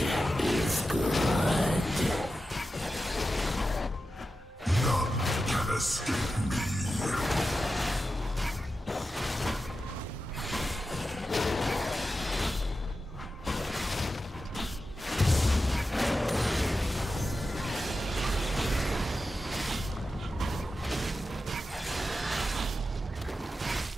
is good.